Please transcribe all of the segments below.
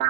The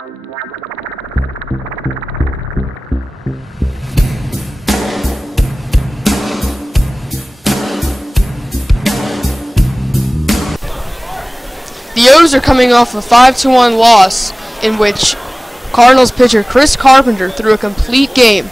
O's are coming off a 5-1 loss in which Cardinals pitcher Chris Carpenter threw a complete game.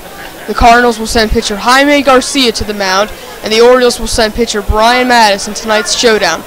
The Cardinals will send pitcher Jaime Garcia to the mound, and the Orioles will send pitcher Brian Matusz in tonight's showdown.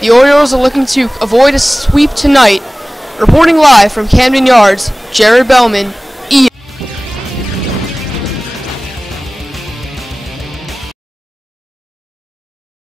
The Orioles are looking to avoid a sweep tonight. Reporting live from Camden Yards, Jared Bellman,